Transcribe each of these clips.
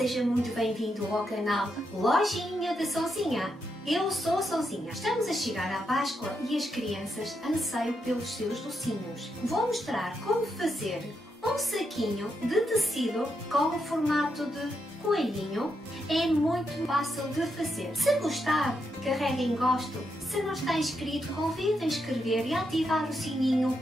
seja muito bem-vindo ao canal Lojinha da Sozinha. Eu sou a Sozinha. Estamos a chegar à Páscoa e as crianças anseiam pelos seus docinhos. Vou mostrar como fazer um saquinho de tecido com o formato de coelhinho. É muito fácil de fazer. Se gostar, carregue em gosto. Se não está inscrito, convido a inscrever e ativar o sininho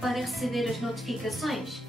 para receber as notificações.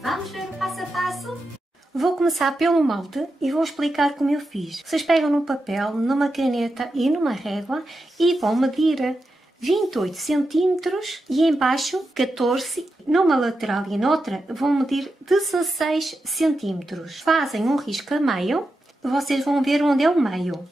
Vamos ver o passo a passo? Vou começar pelo molde e vou explicar como eu fiz. Vocês pegam num papel, numa caneta e numa régua e vão medir 28 centímetros e embaixo 14, numa lateral e noutra vão medir 16 centímetros. Fazem um risco a meio, vocês vão ver onde é o meio.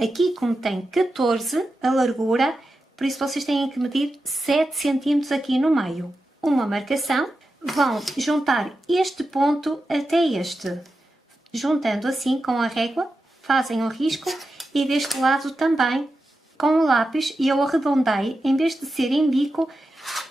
Aqui como tem 14 a largura, por isso vocês têm que medir 7 centímetros aqui no meio. Uma marcação vão juntar este ponto até este. Juntando assim com a régua, fazem um risco e deste lado também com o lápis e eu arredondei, em vez de ser em bico,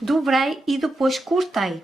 dobrei e depois cortei.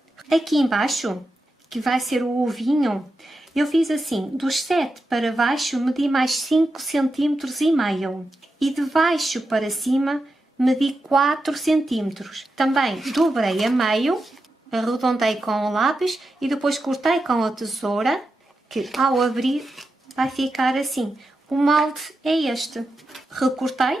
Aqui embaixo, que vai ser o ovinho, eu fiz assim, dos 7 para baixo medi mais 5 cm e meio e de baixo para cima medi 4 cm. Também dobrei a meio arredondei com o lápis e depois cortei com a tesoura, que ao abrir vai ficar assim. O molde é este. Recortei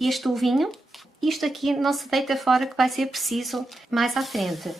este ovinho. Isto aqui não se deita fora que vai ser preciso mais à frente.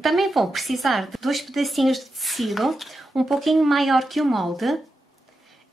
Também vou precisar de dois pedacinhos de tecido, um pouquinho maior que o molde.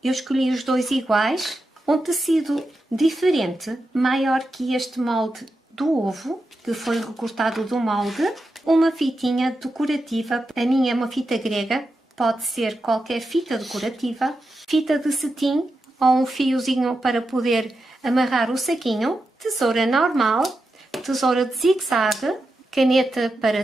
Eu escolhi os dois iguais. Um tecido diferente, maior que este molde do ovo, que foi recortado do molde uma fitinha decorativa. A minha é uma fita grega, pode ser qualquer fita decorativa, fita de cetim ou um fiozinho para poder amarrar o saquinho, tesoura normal, tesoura de zigue-zague, caneta para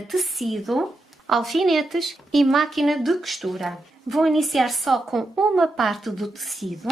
tecido, alfinetes e máquina de costura. Vou iniciar só com uma parte do tecido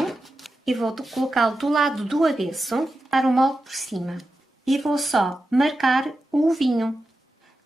e vou colocá-lo do lado do avesso, dar o molde por cima. E vou só marcar o ovinho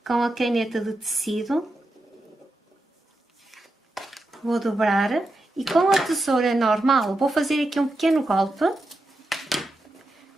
com a caneta de tecido. Vou dobrar e com a tesoura normal vou fazer aqui um pequeno golpe.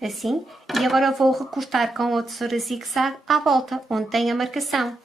Assim. E agora vou recortar com a tesoura zigue-zague à volta, onde tem a marcação.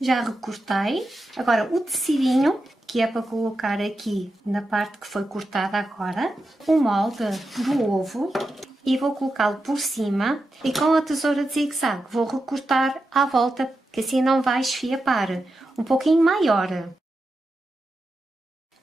Já recortei. Agora o tecidinho, que é para colocar aqui na parte que foi cortada agora. O molde do ovo e vou colocá-lo por cima e com a tesoura de zigue-zague vou recortar à volta, que assim não vai esfiapar, um pouquinho maior.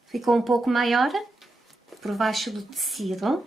Ficou um pouco maior por baixo do tecido.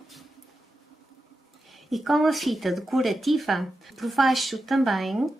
E com a fita decorativa por baixo também,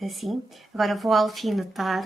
assim. Agora vou alfinetar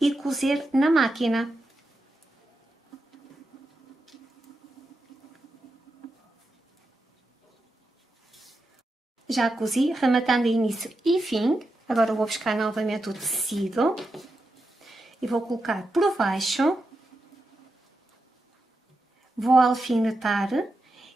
e cozer na máquina. Já cozi, rematando início e fim. Agora vou buscar novamente o tecido e vou colocar por baixo. Vou alfinetar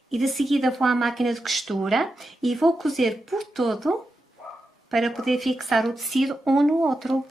e de seguida vou à máquina de costura e vou cozer por todo para poder fixar o tecido um no outro.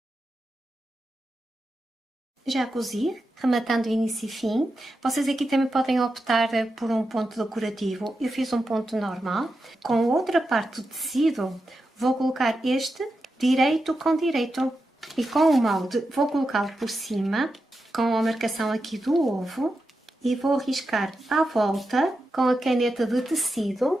Já cozi, rematando início e fim. Vocês aqui também podem optar por um ponto decorativo. Eu fiz um ponto normal. Com outra parte do tecido, vou colocar este direito com direito. E com o molde, vou colocá-lo por cima, com a marcação aqui do ovo. E vou riscar à volta com a caneta de tecido.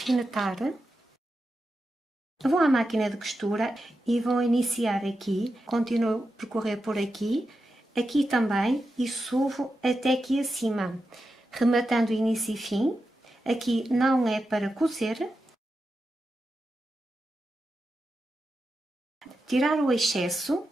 Finetar. Vou à máquina de costura e vou iniciar aqui, continuo a percorrer por aqui, aqui também e subo até aqui acima, rematando início e fim. Aqui não é para cozer. Tirar o excesso.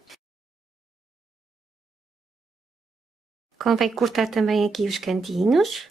Convém cortar também aqui os cantinhos.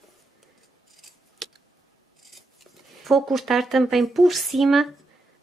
Vou cortar também por cima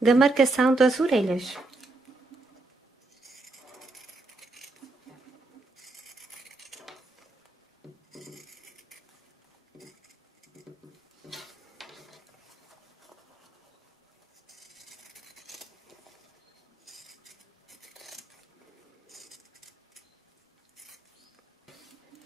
da marcação das orelhas.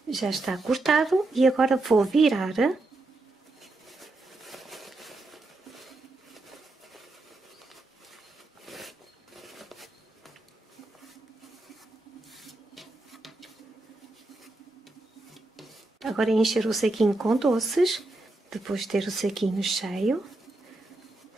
Já está cortado e agora vou virar. Agora encher o saquinho com doces, depois de ter o saquinho cheio.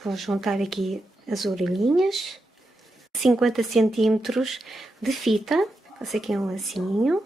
Vou juntar aqui as orelhinhas. 50 centímetros de fita. Faço aqui um lacinho.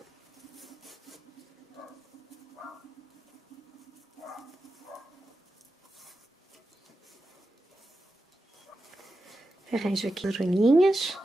Arranjo aqui as orelhinhas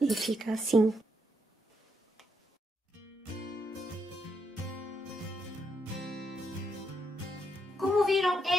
e fica assim.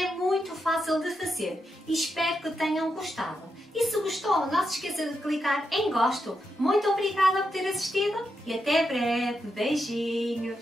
É muito fácil de fazer e espero que tenham gostado. E se gostou, não se esqueça de clicar em gosto. Muito obrigada por ter assistido e até breve. Beijinhos!